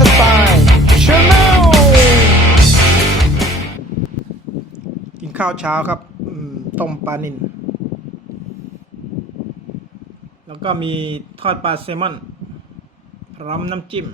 ฟสไตล์ชาแนลกินข้าวเช้าครับอืมต้มปลานิลแล้วก็มีทอดปลาแซลมอนพร้อมน้ำจิ้ม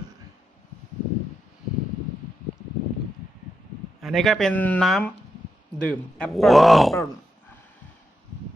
อันนี้ก็เป็นน้ำดื่ม แอปเปิ้ลว้าวแอปเปิ้ล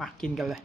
มากินกันเลย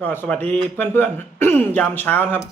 ก็สวัสดีเพื่อนๆ ยามเช้านะครับ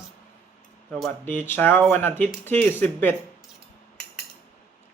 สวัสดีเช้าวันอาทิตย์ที่สิบเอ็ด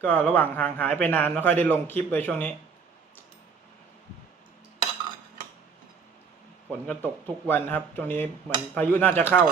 ก็ระหว่างห่างหายไปนานไม่ค่อยได้ลงคลิปเลยช่วงนี้ฝนก็ตกทุกวันครับ ช่วงนี้เหมือนพายุน่าจะเข้า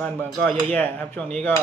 บ้านเมืองก็แย่ๆครับ ช่วงนี้ก็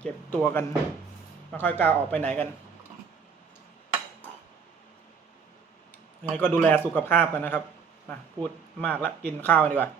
เก็บตัวกันไม่ค่อยกล้าออกไปไหนกันยังไงก็ดูแลสุขภาพกันนะครับมาพูดมากละกินข้าวดีกว่า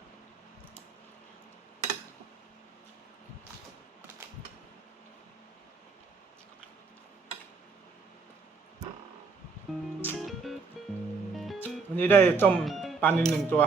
วันนี้ได้ต้มปลานินหนึ่งตัว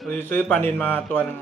เราซื้อปลานินมาตัวหนึ่ง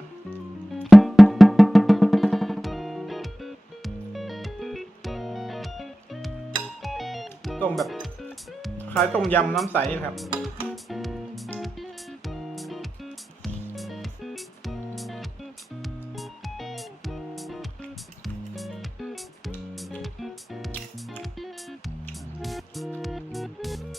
ต้มแบบคล้ายต้มยำน้ำใสนี่นะครับ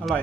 อร่อย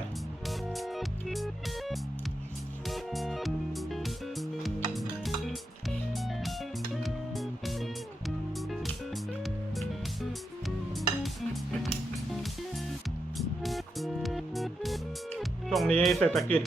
ช่วงนี้เศรษฐกิจ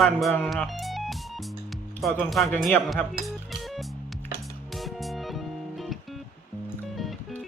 บ้านเมืองก็ค่อนข้างจะเงียบนะครับ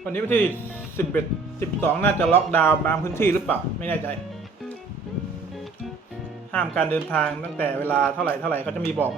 วันนี้วันที่สิบเอ็ดสิบสองน่าจะล็อกดาวน์บางพื้นที่หรือเปล่า ไม่แน่ใจ ห้ามการเดินทางตั้งแต่เวลาเท่าไหร่เท่าไหร่เขาจะมีบอก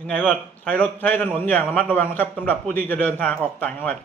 ยังไงก็ใช้รถใช้ถนนอย่างระมัดระวังนะครับสำหรับผู้ที่จะเดินทางออกต่างจังหวัด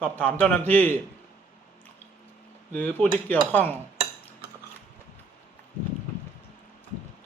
สอบถามเจ้าหน้าที่ หรือผู้ที่เกี่ยวข้อง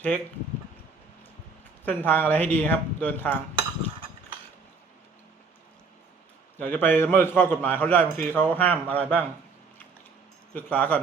เช็ค เส้นทางอะไรให้ดีนะครับ เดินทาง อยากจะไปละเมิดข้อกฎหมายเขาได้บางทีเขาห้ามอะไรบ้าง ศึกษาก่อน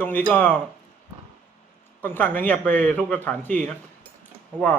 ช่วงนี้ก็ค่อนข้างจะเงียบไปทุกสถานที่นะ เพราะว่า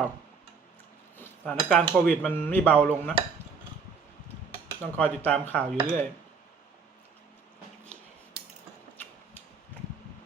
สถานการณ์โควิดมันไม่เบาลงนะ ต้องคอยติดตามข่าวอยู่เรื่อย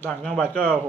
ต่างจังหวัดก็โห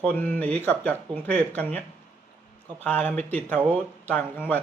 คนหนีกลับจากกรุงเทพกันเนี้ย ก็พากันไปติดแถวต่างจังหวัด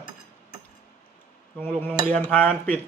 โรงโรงโรงเรียนพากันปิด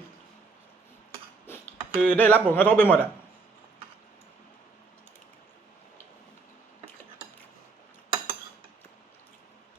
คือได้รับผลกระทบไปหมดอะ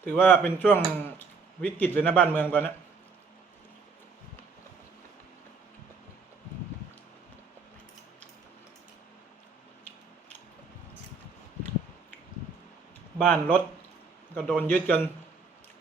ถือว่าเป็นช่วงวิกฤตเลยนะบ้านเมืองตอนนี้บ้านรถก็โดนยึดกัน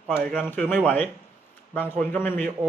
ปล่อยกันคือไม่ไหว บางคนก็ไม่มีโอ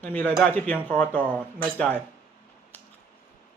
ไม่มีรายได้ที่เพียงพอต่อรายจ่าย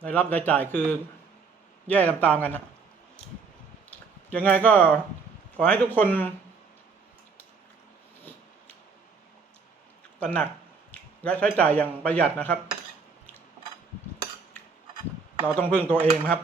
รายรับรายจ่ายคือแย่ตามๆกันฮะยังไงก็ ขอให้ทุกคนตระหนักและใช้จ่ายอย่างประหยัดนะครับ เราต้องพึ่งตัวเองครับ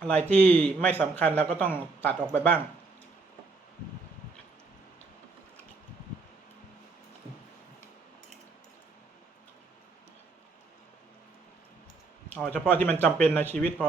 อะไรที่ไม่สำคัญเราก็ต้องตัดออกไปบ้าง เอาเฉพาะที่มันจำเป็นในชีวิตพอ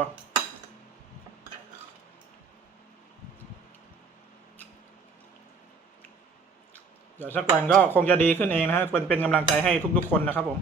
เดี๋ยวสักวันก็คงจะดีขึ้นเองนะฮะเป็นเป็นกำลังใจให้ทุกๆคนนะครับผม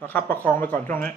ประคับประคองไปก่อนช่วงนี้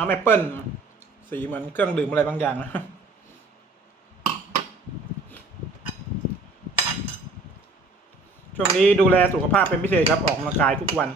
น้ำแอปเปิ้ลสีเหมือนเครื่องดื่มอะไรบางอย่างนะช่วงนี้ดูแลสุขภาพเป็นพิเศษครับออกกำลังกายทุกวัน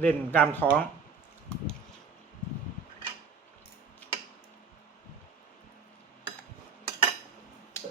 เล่นกล้ามท้อง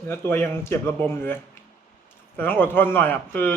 เนื้อตัวยังเจ็บระบมอยู่เลย แต่ต้องอดทนหน่อยอะ คือ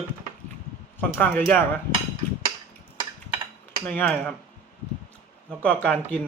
ค่อนข้างจะยากนะไม่ง่ายนะครับ แล้วก็การกิน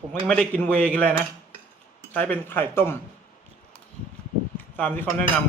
ผมก็ยังไม่ได้กินเวกินอะไรนะ ใช้เป็นไข่ต้ม ตามที่เขาแนะนำ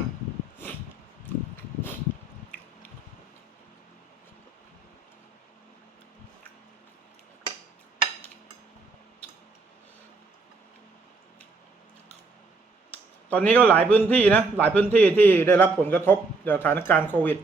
ตอนนี้ก็หลายพื้นที่นะ หลายพื้นที่ที่ได้รับผลกระทบจากสถานการณ์โควิด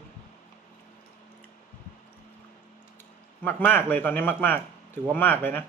มาก ๆ เลยตอนนี้มาก ๆ ถือว่ามากเลยนะ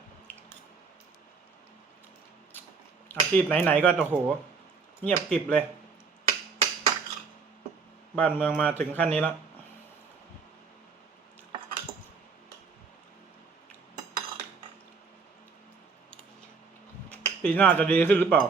อาชีพไหน ๆ ก็โอ้โห เงียบกริบเลย บ้านเมืองมาถึงขั้นนี้แล้วปีหน้าจะดีขึ้นหรือเปล่า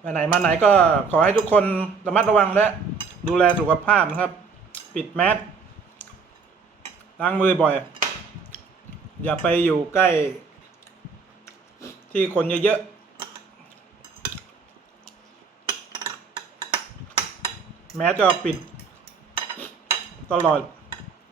ไปไหนมาไหนก็ขอให้ทุกคนระมัดระวังและดูแลสุขภาพนะครับ ปิดแมสล้างมือบ่อย อย่าไปอยู่ใกล้ ที่คนเยอะๆ แมสก็ปิด ตลอด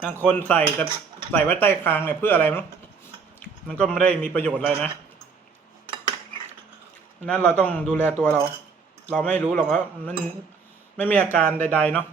บางคนใส่แต่ใส่ไว้ใต้คางเนี่ยเพื่ออะไรมั้งมันก็ไม่ได้มีประโยชน์อะไรนะ นั้นเราต้องดูแลตัวเรา เราไม่รู้หรอกว่ามันไม่มีอาการใด ๆ เนาะ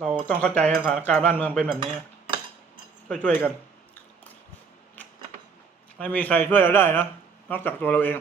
เราต้องเข้าใจสถานการณ์บ้านเมืองเป็นแบบนี้ ช่วยๆกัน ไม่มีใครช่วยเราได้นะนอกจากตัวเราเอง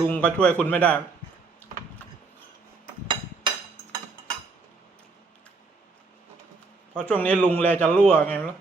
ลุงก็ช่วยคุณไม่ได้ เพราะช่วงนี้ลุงแลจะรั่วไงไม่รู้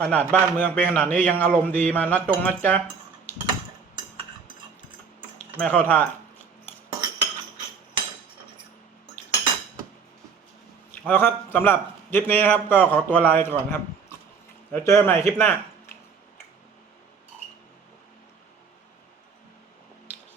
ขนาดบ้านเมืองเป็นขนาดนี้ยังอารมณ์ดีมานัดจงนัดจ้ะไม่เข้าท่าเอาละครับสำหรับคลิปนี้นะครับ ก็ขอตัวลาไปก่อนครับเดี๋ยวเจอกันใหม่คลิปหน้า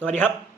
วัสดีครับ